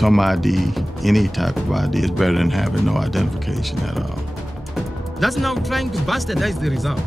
some ID, any type of ID, is better than having no identification at all. That's now trying to bastardize the result.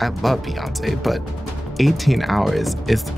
I love Beyonce, but 18 hours is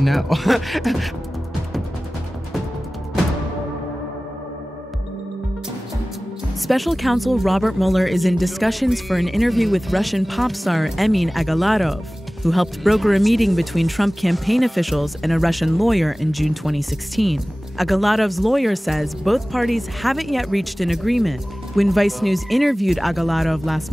no. Special counsel Robert Mueller is in discussions for an interview with Russian pop star Emin Agalarov, who helped broker a meeting between Trump campaign officials and a Russian lawyer in June 2016. Agalarov's lawyer says both parties haven't yet reached an agreement. When Vice News interviewed Agalarov last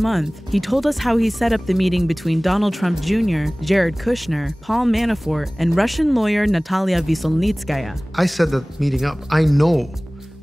month, he told us how he set up the meeting between Donald Trump Jr., Jared Kushner, Paul Manafort, and Russian lawyer Natalia Veselnitskaya. I set that meeting up. I know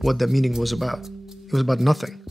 what that meeting was about. It was about nothing.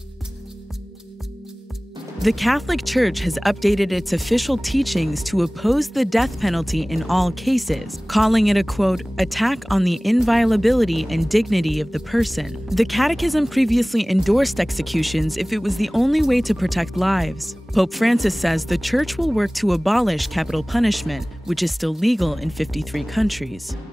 The Catholic Church has updated its official teachings to oppose the death penalty in all cases, calling it a quote, attack on the inviolability and dignity of the person. The Catechism previously endorsed executions if it was the only way to protect lives. Pope Francis says the Church will work to abolish capital punishment, which is still legal in 53 countries.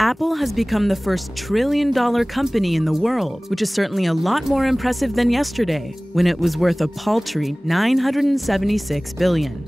Apple has become the first trillion dollar company in the world, which is certainly a lot more impressive than yesterday, when it was worth a paltry 976 billion.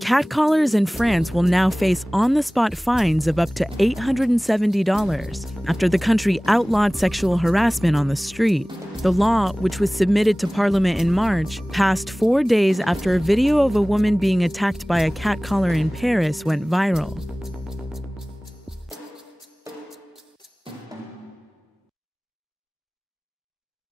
Catcallers in France will now face on the spot fines of up to $870 after the country outlawed sexual harassment on the street. The law, which was submitted to Parliament in March, passed four days after a video of a woman being attacked by a catcaller in Paris went viral.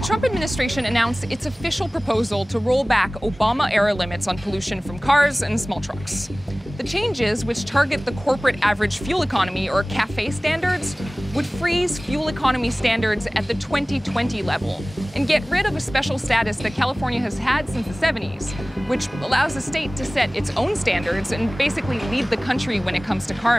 The Trump administration announced its official proposal to roll back Obama era limits on pollution from cars and small trucks. The changes, which target the corporate average fuel economy or CAFE standards, would freeze fuel economy standards at the 2020 level and get rid of a special status that California has had since the 70s, which allows the state to set its own standards and basically lead the country when it comes to car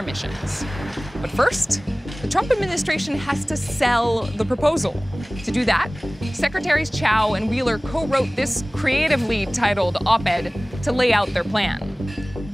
emissions. But first, the Trump administration has to sell the proposal. To do that, Secretaries Chao and Wheeler co wrote this creatively titled op ed to lay out their plan.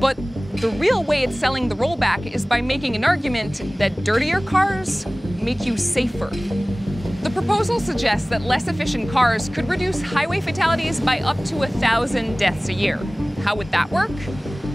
But the real way it's selling the rollback is by making an argument that dirtier cars make you safer. The proposal suggests that less efficient cars could reduce highway fatalities by up to 1,000 deaths a year. How would that work?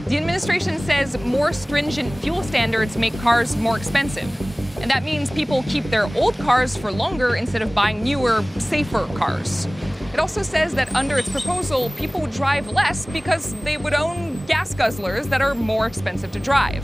The administration says more stringent fuel standards make cars more expensive. And that means people keep their old cars for longer instead of buying newer, safer cars. It also says that under its proposal, people would drive less because they would own gas guzzlers that are more expensive to drive.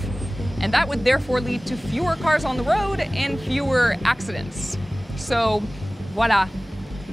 And that would therefore lead to fewer cars on the road and fewer accidents. So, voila.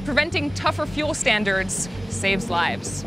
Preventing tougher fuel standards saves lives.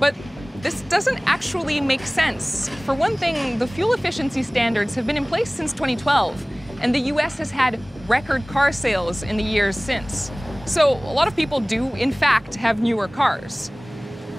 But this doesn't actually make sense. For one thing, the fuel efficiency standards have been in place since 2012 and the US has had record car sales in the years since. So a lot of people do, in fact, have newer cars.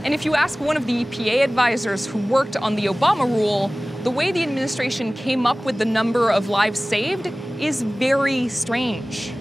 And if you ask one of the EPA advisors who worked on the Obama rule, the way the administration came up with the number of lives saved is very strange.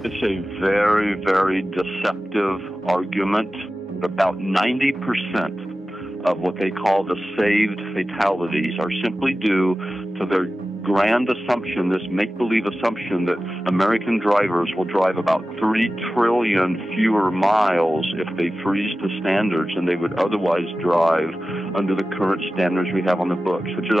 It's a very, very deceptive argument. About 90% of what they call the saved fatalities are simply due to their grand assumption, this make believe assumption that American drivers will drive about 3 trillion fewer miles if they freeze the standards than they would otherwise drive under the current standards we have on the books, which is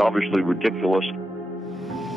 obviously ridiculous.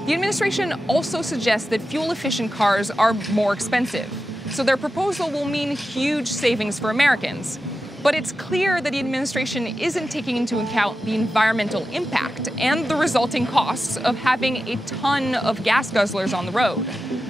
The administration also suggests that fuel efficient cars are more expensive. So their proposal will mean huge savings for Americans. But it's clear that the administration isn't taking into account the environmental impact and the resulting costs of having a ton of gas guzzlers on the road.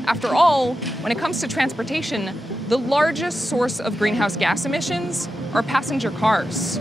After all, when it comes to transportation, the largest source of greenhouse gas emissions are passenger cars.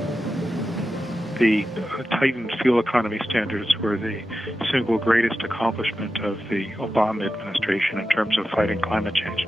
The tightened fuel economy standards were the single greatest accomplishment of the Obama administration in terms of fighting climate change.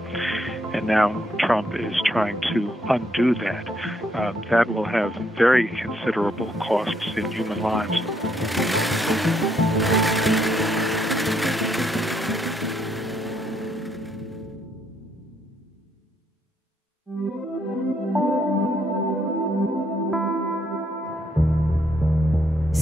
And now Trump is trying to undo that. Uh, that will have very considerable costs in human lives.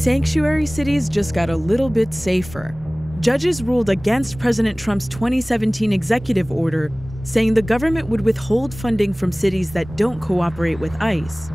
Sanctuary cities just got a little bit safer. Judges ruled against President Trump's 2017 executive order, saying the government would withhold funding from cities that don't cooperate with ICE.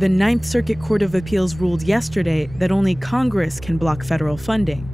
The Ninth Circuit Court of Appeals ruled yesterday that only Congress can block federal funding.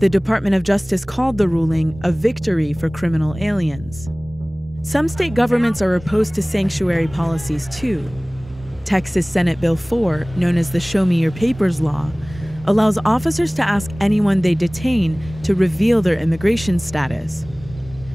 The Department of Justice called the ruling a victory for criminal aliens. Some state governments are opposed to sanctuary policies too. Texas Senate Bill 4, known as the Show Me Your Papers Law, allows officers to ask anyone they detain to reveal their immigration status.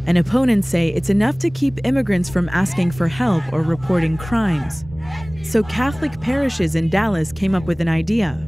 And opponents say it's enough to keep immigrants from asking for help or reporting crimes. So Catholic parishes in Dallas came up with an idea.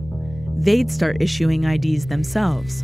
They'd start issuing IDs themselves.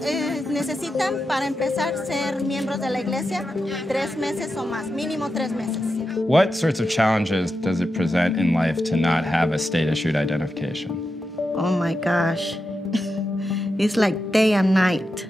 Eh, necesitan para empezar ser miembros de la iglesia tres meses o más, mínimo tres meses. What sorts of challenges does it present in life to not have a state issued identification? Oh my gosh. it's like day and night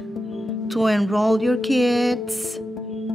to enroll your kids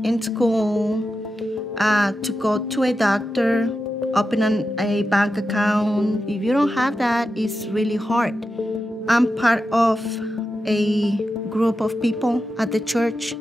in school, uh, to go to a doctor, open an, a bank account. If you don't have that, it's really hard. I'm part of a group of people at the church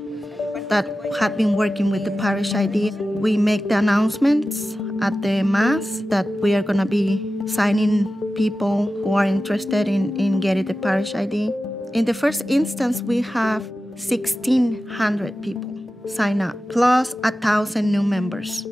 that have been working with the parish ID. We make the announcements at the Mass that we are going to be signing people who are interested in, in getting the parish ID. In the first instance, we have 1,600 people sign up, plus a thousand new members.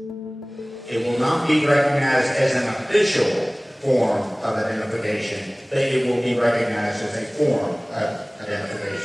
It will not be recognized as an official form of identification, but it will be recognized as a form of identification.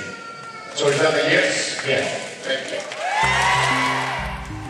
So is that a yes? Yes. Thank you.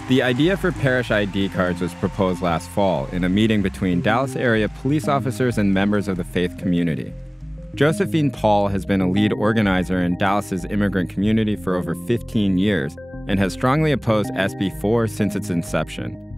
The idea for parish ID cards was proposed last fall in a meeting between Dallas area police officers and members of the faith community. Josephine Paul has been a lead organizer in Dallas's immigrant community for over 15 years and has strongly opposed SB 4 since its inception.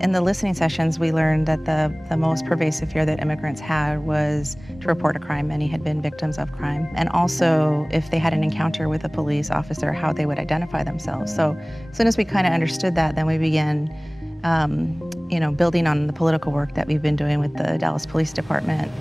In the listening sessions, we learned that the, the most pervasive fear that immigrants had was to report a crime. Many had been victims of crime. And also, if they had an encounter with a police officer, how they would identify themselves. So as soon as we kind of understood that, then we began, um, you know, building on the political work that we've been doing with the Dallas Police Department.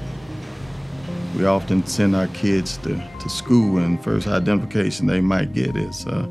We often send our kids to, to school, and first identification they might get is uh,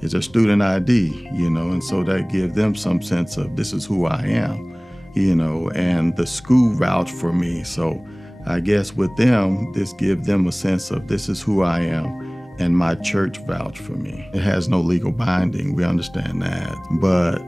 is a student ID, you know, and so that gives them some sense of this is who I am, you know, and the school vouch for me. So I guess with them, this gives them a sense of this is who I am, and my church vouch for me. It has no legal binding, we understand that, but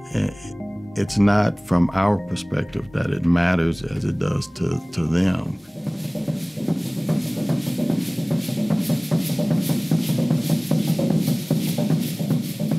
it's not from our perspective that it matters as it does to, to them.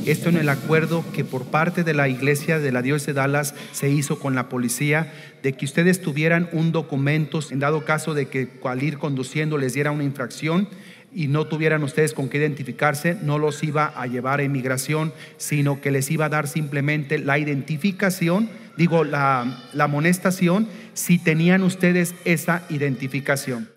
Esto en el acuerdo que por parte de la iglesia de la diócesis de Dallas se hizo con la policía, de que ustedes tuvieran un documento en dado caso de que al ir conduciendo les diera una infracción y no tuvieran ustedes con qué identificarse, no los iba a llevar a inmigración, sino que les iba a dar simplemente la identificación, digo, la, la amonestación, si tenían ustedes esa identificación.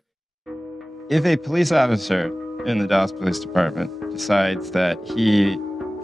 If a police officer in the Dallas Police Department decides that he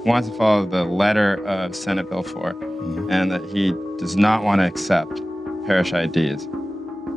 wants to follow the letter of Senate Bill 4 mm-hmm. and that he does not want to accept parish IDs,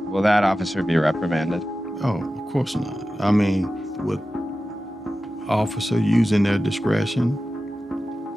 will that officer be reprimanded? Oh, of course not. I mean, with officer using their discretion,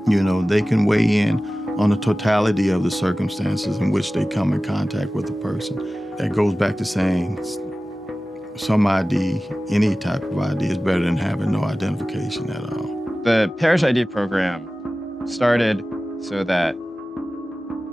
you know, they can weigh in on the totality of the circumstances in which they come in contact with a person. That goes back to saying some ID, any type of ID, is better than having no identification at all. The parish ID program started so that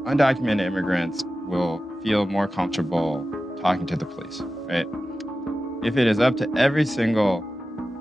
undocumented immigrants will feel more comfortable talking to the police, right? If it is up to every single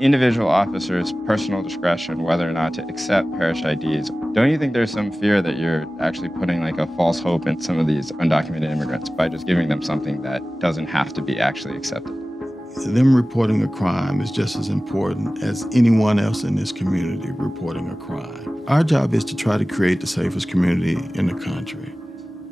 individual officer's personal discretion whether or not to accept parish IDs, don't you think there's some fear that you're actually putting like a false hope in some of these undocumented immigrants by just giving them something that doesn't have to be actually accepted? Them reporting a crime is just as important as anyone else in this community reporting a crime. Our job is to try to create the safest community in the country.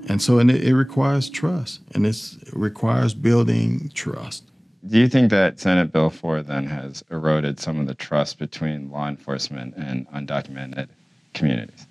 And so and it, it requires trust, and it requires building trust. Do you think that Senate Bill 4 then has eroded some of the trust between law enforcement and undocumented communities?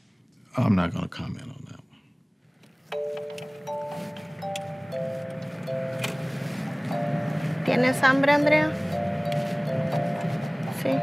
I'm not going to comment on that. ¿Tienes hambre, Andrea? Sí.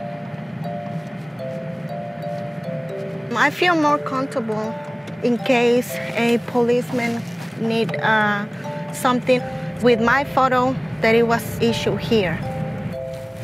I feel more comfortable in case a policeman need uh, something with my photo that it was issued here.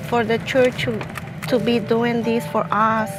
For the church to, be doing this for us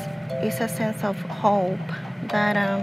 is a sense of hope that um,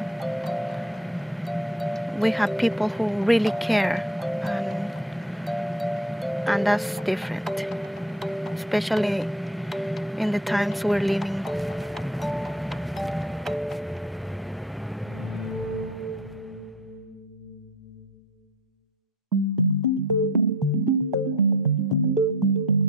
we have people who really care and that's different, especially in the times we're living.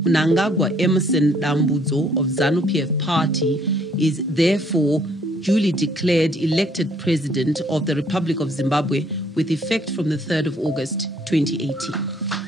Mnangagwa Emmerson Dambudzo of ZANU-PF party is therefore duly declared elected president of the Republic of Zimbabwe with effect from the 3rd of August 2018.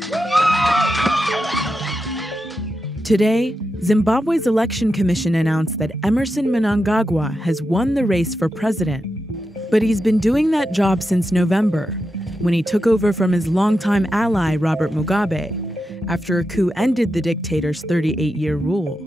Today, Zimbabwe's election commission announced that Emmerson Mnangagwa has won the race for president. But he's been doing that job since November, when he took over from his longtime ally Robert Mugabe, after a coup ended the dictator's 38 year rule.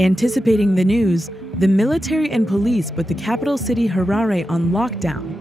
Anticipating the news, the military and police put the capital city Harare on lockdown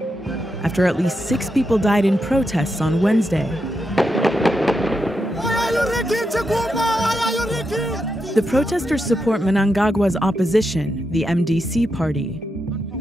after at least six people died in protests on Wednesday. The protesters support Mnangagwa's opposition, the MDC party.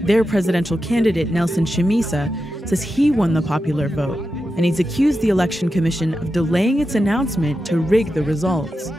Their presidential candidate, Nelson Chamisa, says he won the popular vote, and he's accused the Election Commission of delaying its announcement to rig the results.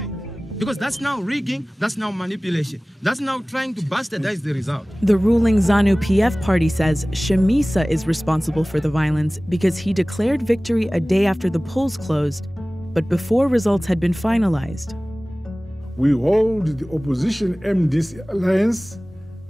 Because that's now rigging, that's now manipulation. That's now trying to bastardize the result. The ruling ZANU PF party says Chamisa is responsible for the violence because he declared victory a day after the polls closed, but before results had been finalized we hold the opposition MDC alliance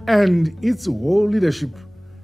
and its whole leadership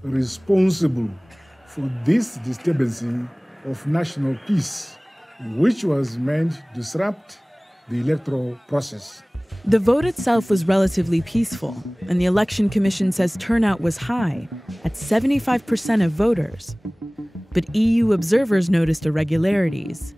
responsible for this disturbance of national peace, which was meant to disrupt the electoral process. The vote itself was relatively peaceful, and the Election Commission says turnout was high, at 75% of voters. But EU observers noticed irregularities.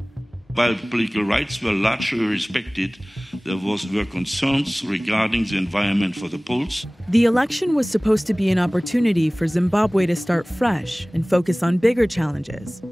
While political rights were largely respected, there was, were concerns regarding the environment for the polls. The election was supposed to be an opportunity for Zimbabwe to start fresh and focus on bigger challenges.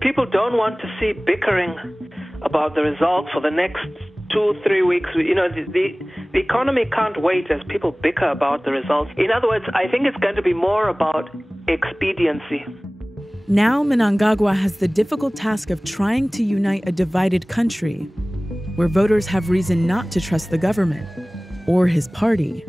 People don't want to see bickering about the results for the next two, three weeks. You know, the, the, the economy can't wait as people bicker about the results. In other words, I think it's going to be more about expediency. Now, Mnangagwa has the difficult task of trying to unite a divided country where voters have reason not to trust the government or his party.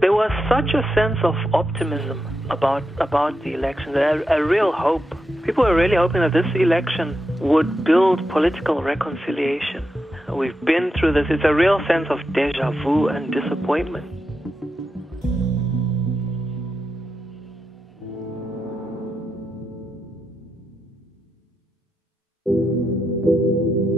There was such a sense of optimism about about the election, a, a real hope. People were really hoping that this election would build political reconciliation. We've been through this. It's a real sense of deja vu and disappointment.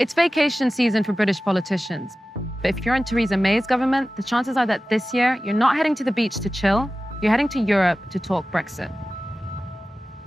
It's vacation season for British politicians. But if you're in Theresa May's government, the chances are that this year you're not heading to the beach to chill, you're heading to Europe to talk Brexit.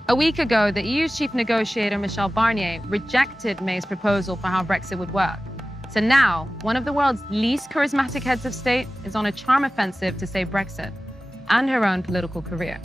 A week ago, the EU's chief negotiator, Michel Barnier, rejected May's proposal for how Brexit would work. So now, one of the world's least charismatic heads of state is on a charm offensive to save Brexit and her own political career.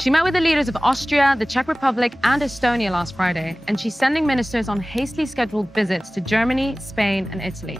She met with the leaders of Austria, the Czech Republic, and Estonia last Friday, and she's sending ministers on hastily scheduled visits to Germany, Spain, and Italy.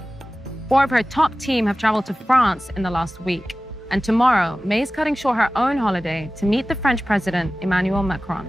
Four of her top team have traveled to France in the last week. And tomorrow, May is cutting short her own holiday to meet the French president, Emmanuel Macron.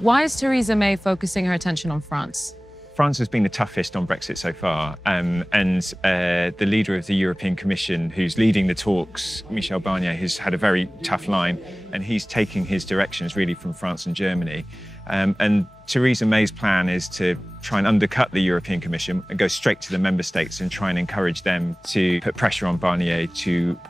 Why is Theresa May focusing her attention on France? France has been the toughest on Brexit so far, um, and uh, the leader of the European Commission, who's leading the talks, Michel Barnier, has had a very tough line, and he's taking his directions really from France and Germany. Um, and Theresa May's plan is to try and undercut the European Commission and go straight to the member states and try and encourage them to put pressure on Barnier to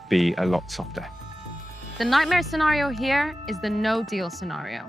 be a lot softer. The nightmare scenario here is the no deal scenario.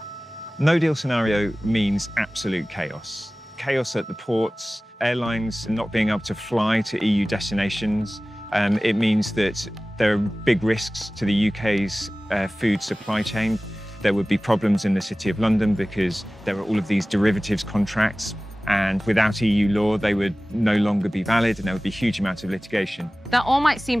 No deal scenario means absolute chaos chaos at the ports, airlines not being able to fly to EU destinations. Um, it means that there are big risks to the UK's uh, food supply chain. There would be problems in the City of London because there are all of these derivatives contracts and without EU law, they would no longer be valid and there would be huge amounts of litigation. That all might seem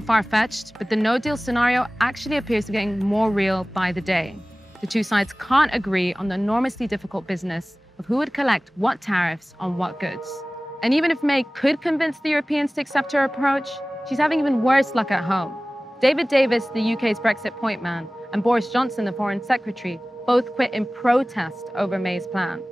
far-fetched, but the no-deal scenario actually appears to be getting more real by the day. The two sides can't agree on the enormously difficult business of who would collect what tariffs on what goods. And even if May could convince the Europeans to accept her approach, she's having even worse luck at home. David Davis, the UK's Brexit point man, and Boris Johnson, the Foreign Secretary, both quit in protest over May's plan.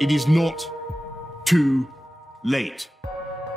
It is not too late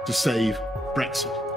to save Brexit.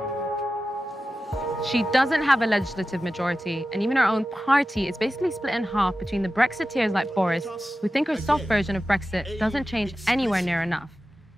She doesn't have a legislative majority, and even her own party is basically split in half between the Brexiteers like Boris, who think her soft version of Brexit doesn't change anywhere near enough,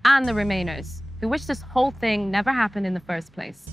and the Remainers, who wish this whole thing never happened in the first place.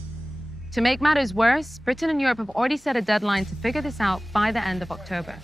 To make matters worse, Britain and Europe have already set a deadline to figure this out by the end of October.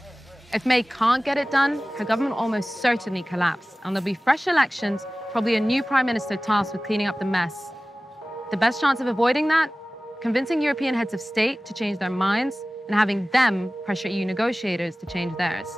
If May can't get it done, her government will almost certainly collapse, and there'll be fresh elections, probably a new prime minister tasked with cleaning up the mess. The best chance of avoiding that convincing European heads of state to change their minds and having them pressure EU negotiators to change theirs,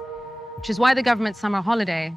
which is why the government's summer holiday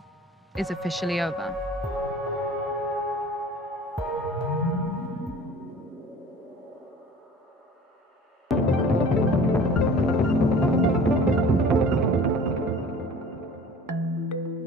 is officially over.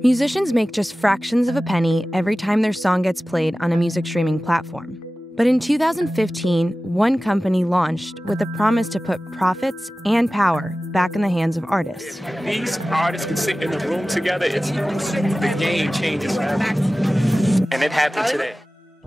Musicians make just fractions of a penny every time their song gets played on a music streaming platform. But in 2015, one company launched with a promise to put profits and power back in the hands of artists. These artists can sit in a room together, it's, the game changes. And it happened today.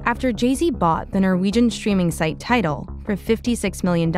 After Jay Z bought the Norwegian streaming site Tidal for $56 million,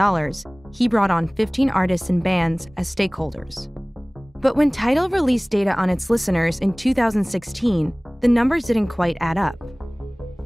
he brought on 15 artists and bands as stakeholders. But when Tidal released data on its listeners in 2016, the numbers didn't quite add up.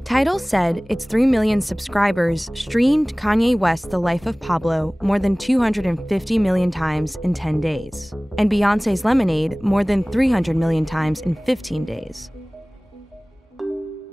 Tidal said its 3 million subscribers streamed Kanye West's The Life of Pablo more than 250 million times in 10 days, and Beyonce's Lemonade more than 300 million times in 15 days.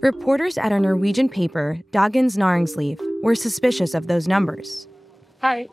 Reporters at a Norwegian paper, Dagens Næringsliv, were suspicious of those numbers. Hi.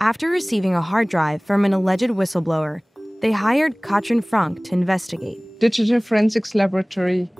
After receiving a hard drive from an alleged whistleblower, they hired Katrin Franke to investigate. Digital Forensics Laboratory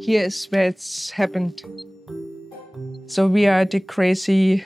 here is where it's happened. So we are the crazy,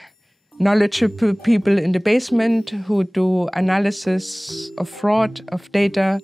knowledgeable people in the basement who do analysis of fraud, of data.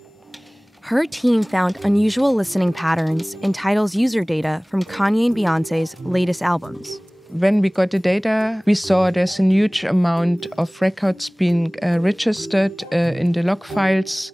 Her team found unusual listening patterns in Tidal's user data from Kanye and Beyonce's latest albums. When we got the data, we saw there's a huge amount of records being uh, registered uh, in the log files,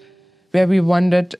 where we wondered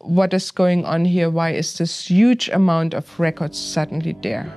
what is going on here? Why is this huge amount of records suddenly there?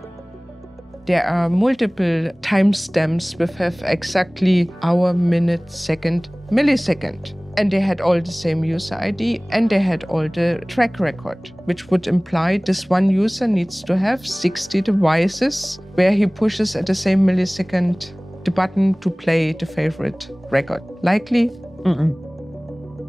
There are multiple timestamps which have exactly hour, minute, second, millisecond. And they had all the same user ID and they had all the track record, which would imply this one user needs to have 60 devices where he pushes at the same millisecond the button to play the favorite record. Likely? Mm-mm.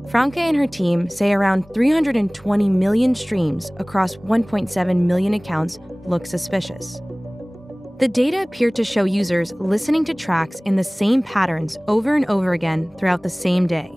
Franke and her team say around 320 million streams across 1.7 million accounts look suspicious. The data appear to show users listening to tracks in the same patterns over and over again throughout the same day.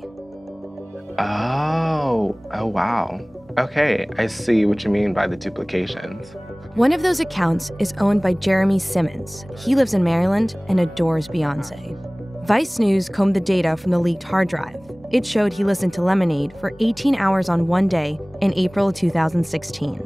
Oh, oh wow. Okay, I see what you mean by the duplications. One of those accounts is owned by Jeremy Simmons. He lives in Maryland and adores Beyonce. Vice News combed the data from the leaked hard drive it showed he listened to Lemonade for 18 hours on one day in April 2016.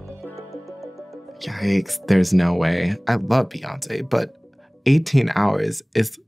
Yikes, there's no way. I love Beyonce, but 18 hours is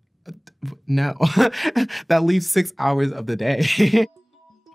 no. that leaves six hours of the day.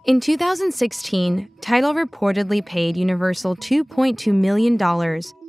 In 2016, Tidal reportedly paid Universal $2.2 million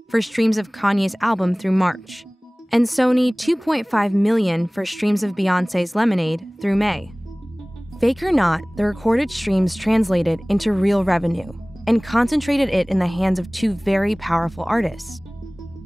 for streams of Kanye's album through March, and Sony 2.5 million for streams of Beyonce's Lemonade through May. Fake or not, the recorded streams translated into real revenue and concentrated it in the hands of two very powerful artists.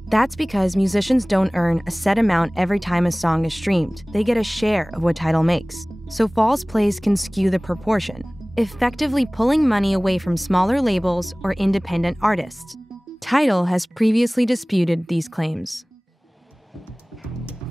That's because musicians don't earn a set amount every time a song is streamed. They get a share of what Tidal makes. So false plays can skew the proportion, effectively pulling money away from smaller labels or independent artists. Tidal has previously disputed these claims.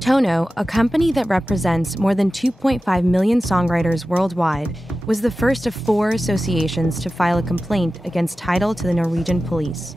Tono, a company that represents more than 2.5 million songwriters worldwide, was the first of four associations to file a complaint against Tidal to the Norwegian police.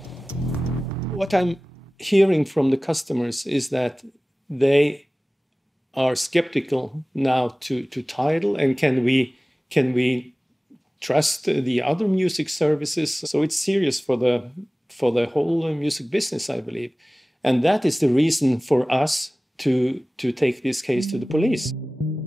What I'm hearing from the customers is that they are skeptical now to, to Tidal and can we can we trust the other music services so it's serious for the for the whole music business I believe and that is the reason for us to to take this case to the police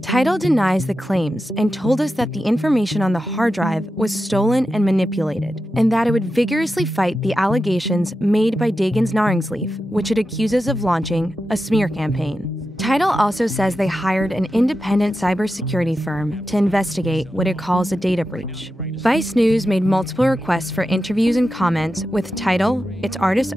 Tidal denies the claims and told us that the information on the hard drive was stolen and manipulated, and that it would vigorously fight the allegations made by Dagens Næringsliv, which it accuses of launching a smear campaign. Tidal also says they hired an independent cybersecurity firm to investigate what it calls a data breach. Vice News made multiple requests for interviews and comments with Tidal, its artist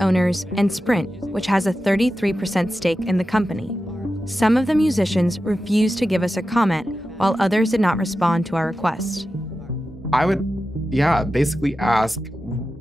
owners, and Sprint, which has a 33% stake in the company. Some of the musicians refused to give us a comment, while others did not respond to our request. I would, yeah, basically ask,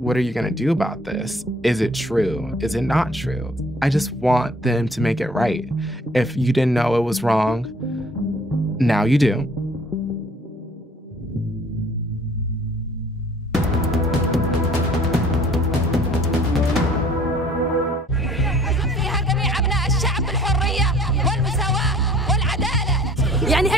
what are you going to do about this? Is it true? Is it not true? I just want them to make it right. If you didn't know it was wrong, now you do.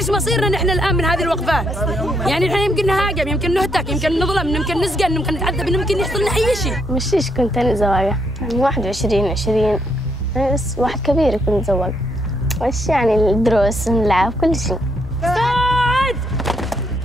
إيش مصيرنا نحن الآن من هذه الوقفات؟ يعني نحن يمكن نهاجم يمكن نهتك يمكن نظلم يمكن نسجن يمكن نتعذب يمكن يحصل لنا أي شيء. مش ليش كنت أنا زواجة 21 20 يعني بس واحد كبير يكون متزوج وش يعني الدروس نلعب كل شيء.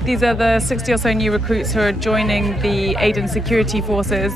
These are the 60 or so new recruits who are joining the Aden security forces.